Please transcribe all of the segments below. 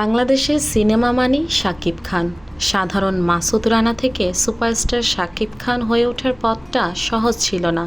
বাংলাদেশের সিনেমা মানি শাকিব খান। সাধারণ মাসুদ রানা থেকে সুপারস্টার শাকিব খান হয়ে ওঠার পথটা সহজ ছিল না।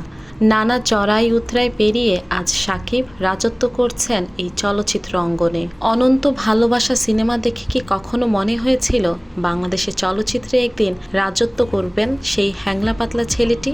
নানা চড়াই উতরাই পেরিয়ে আজ শাকিব রাজত্ব করছেন এই চলচ্চিত্র অঙ্গনে। অনন্ত ভালোবাসা সিনেমা দেখে কি কখনো মনে হয়েছিল, বাংলাদেশে চলচ্চিত্রে একদিন রাজত্ব করবেন সেই হ্যাংলা পাতলা ছেলেটি?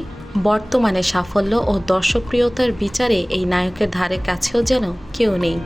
বর্তমানে সাফল্য ও দর্শকপ্রিয়তার বিচারে এই নায়কের ধারে কাছেও যেন কেউ নেই।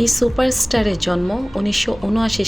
এই সুপারস্টারের জন্ম উনিশশো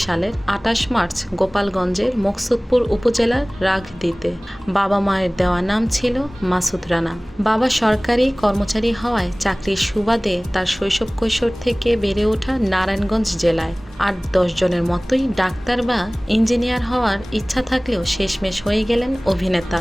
সালের আঠাশ মার্চ গোপালগঞ্জের মকসুদপুর উপজেলার রাগদিতে। বাবা মায়ের দেওয়া নাম ছিল মাসুদ রানা। বাবা সরকারি কর্মচারী হওয়ায় চাকরির সুবাদে তার শৈশব কৈশোর থেকে বেড়ে ওঠা নারায়ণগঞ্জ জেলায়। আট জনের মতোই ডাক্তার বা ইঞ্জিনিয়ার হওয়ার ইচ্ছা থাকলেও শেষমেশ হয়ে গেলেন অভিনেতা।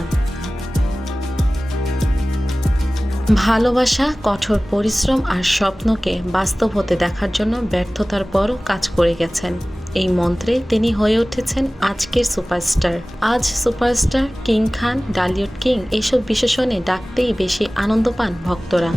ভালোবাসা, কঠোর পরিশ্রম আর স্বপ্নকে বাস্তব হতে দেখার জন্য ব্যর্থতার পরও কাজ করে গেছেন। এই মন্ত্রে তিনি হয়ে উঠেছেন আজকের সুপারস্টার। আজ superstar king Khan Dhallywood king এসব বিশেষণে ডাকতেই বেশি আনন্দ পান ভক্তরা।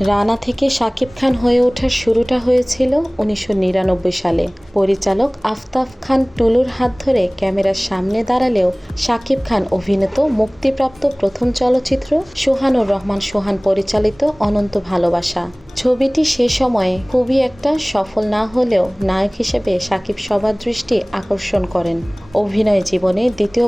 রানা থেকে শাকিব খান হয়ে ওঠার শুরুটা হয়েছিল উনিশশো নিরানব্বই সালে। পরিচালক আফতাব খান টুলুর হাত ধরে ক্যামেরার সামনে দাঁড়ালেও শাকিব খান অভিনীত মুক্তিপ্রাপ্ত প্রথম চলচ্চিত্র সোহানুর রহমান সোহান পরিচালিত অনন্ত ভালোবাসা। ছবিটি সে সময়ে খুবই একটা সফল না হলেও নায়ক হিসেবে সাকিব সবার দৃষ্টি আকর্ষণ করেন। অভিনয় জীবনে দ্বিতীয়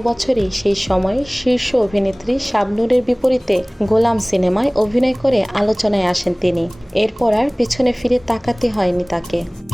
বছরই সেই সময় শীর্ষ অভিনেত্রী শাবনুরের বিপরীতে গোলাম সিনেমায় অভিনয় করে আলোচনায় আসেন তিনি। এরপর আর পিছনে ফিরে তাকাতে হয়নি তাকে।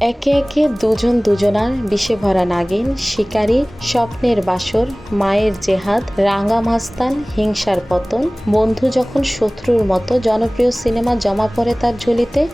একে একে দুজন দুজনার বিষে ভরা নাগিন, শিকারী, স্বপ্নের বাসর, মায়ের জেহাদ রাঙ্গা মাস্তান, হিংসার পতন, বন্ধু যখন শত্রুর মতো জনপ্রিয় সিনেমা জমা পড়ে তার ঝুলিতে,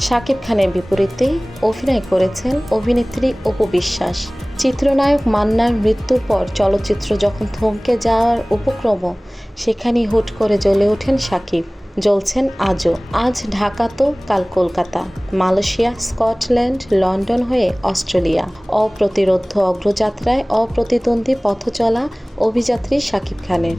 শাকিব খানের বিপরীতে অভিনয় করেছেন অভিনেত্রী অপু বিশ্বাস। চিত্রনায়ক মান্নার মৃত্যুর পর চলচ্চিত্র যখন থমকে যাওয়ার উপক্রম সেখানেই হুট করে জ্বলে ওঠেন শাকিব। জ্বলছেন আজও। আজ ঢাকা তো, কাল কলকাতা। মালয়েশিয়া, স্কটল্যান্ড, লন্ডন হয়ে অস্ট্রেলিয়া। অপ্রতিরোধ অগ্রযাত্রায় অপ্রতিদ্বন্দ্বী পথ চলা অভিযাত্রী শাকিব খানের।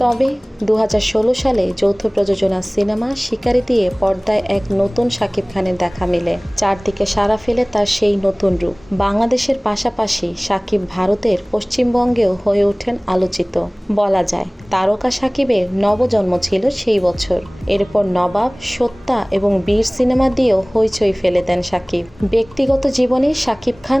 তবে দু হাজার ষোলো সালে যৌথ প্রযোজনা সিনেমা শিকারি দিয়ে পর্দায় এক নতুন শাকিব খানের দেখা মিলে। চারদিকে সারা ফেলে তার সেই নতুন রূপ। বাংলাদেশের পাশাপাশি সাকিব ভারতের পশ্চিমবঙ্গেও হয়ে ওঠেন আলোচিত। বলা যায়, তারকা সাকিবের নবজন্ম ছিল সেই বছর। এরপর নবাব, সত্তা এবং বীর সিনেমা দিয়েও হইচই ফেলে দেন সাকিব ব্যক্তিগত জীবনে সাকিব খান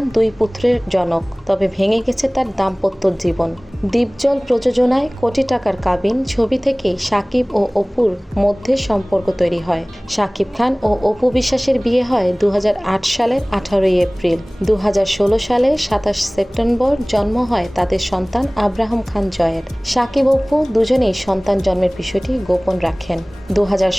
দুই পুত্রের জনক, তবে ভেঙে গেছে তার দাম্পত্য জীবন। দ্বীপজল প্রযোজনায় কোটি টাকার কাবিন, ছবি থেকে সাকিব ও অপুর মধ্যে সম্পর্ক তৈরি হয়। সাকিব খান ও অপু বিশ্বাসের বিয়ে হয় দু হাজার আট সালের আঠারোই এপ্রিল। দু হাজার ষোলো সালে সাতাশ সেপ্টেম্বর জন্ম হয় তাদের সন্তান আব্রাহাম খান জয়ের। সাকিব অপু দুজনেই সন্তান জন্মের বিষয়টি গোপন রাখেন। দু হাজার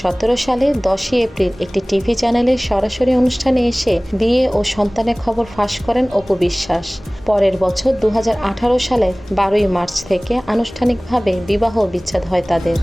সতেরো সালে দশই এপ্রিল একটি টিভি চ্যানেলে সরাসরি অনুষ্ঠানে এসে বিয়ে ও সন্তানের খবর ফাঁস করেন অপু বিশ্বাস। পরের বছর দু হাজার আঠারো সালে বারোই মার্চ থেকে আনুষ্ঠানিকভাবে বিবাহ বিচ্ছেদ হয় তাদের।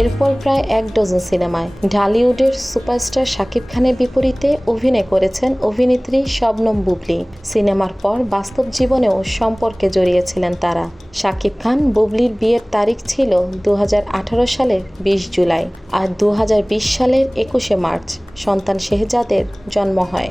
এরপর প্রায় এক ডজন সিনেমায় ঢালিউডের সুপারস্টার শাকিব খানের বিপরীতে অভিনয় করেছেন অভিনেত্রী শবনম বুবলি। সিনেমার পর বাস্তব জীবনেও সম্পর্কে জড়িয়েছিলেন তারা। শাকিব খান বুবলির বিয়ের তারিখ ছিল দুহাজার আঠারো সালের বিশ জুলাই আর দু হাজার বিশ সালের একুশে মার্চ। সন্তান শেহজাদের জন্ম হয়।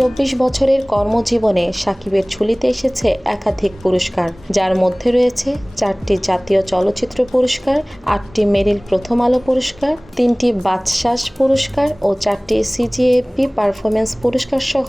চব্বিশ বছরের কর্মজীবনে সাকিবের ঝুলিতে এসেছে একাধিক পুরস্কার। যার মধ্যে রয়েছে চারটি জাতীয় চলচ্চিত্র পুরস্কার, আটটি মেরিল প্রথম আলো পুরস্কার, তিনটি বাদশাস পুরস্কার ও চারটি সিজিএপি পারফরমেন্স পুরস্কার সহ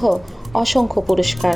অসংখ্য পুরস্কার।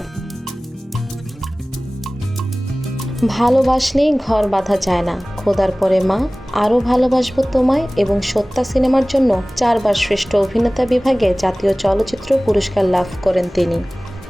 ভালোবাসলেই ঘর বাঁধা যায় না। খোদার পরে মা, আরও ভালোবাসবো তোমায় এবং সত্তা সিনেমার জন্য চারবার শ্রেষ্ঠ অভিনেতা বিভাগে জাতীয় চলচ্চিত্র পুরস্কার লাভ করেন তিনি।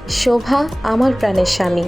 শোভা, আমার প্রাণের স্বামী।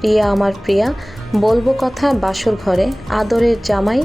প্রিয়া, আমার প্রিয়া, বলব কথা বাসর ঘরে, আদরের জামাই,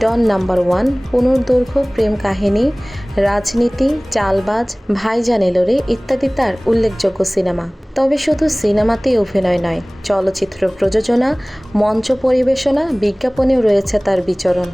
ডন নাম্বার ওয়ান, পুনর্দৈর্ঘ্য, প্রেম কাহিনী, রাজনীতি, চালবাজ, ভাইজান এলোরে ইত্যাদি তার উল্লেখযোগ্য সিনেমা। তবে শুধু সিনেমাতেই অভিনয় নয় চলচ্চিত্র প্রযোজনা মঞ্চ পরিবেশনা বিজ্ঞাপনেও রয়েছে তার বিচরণ।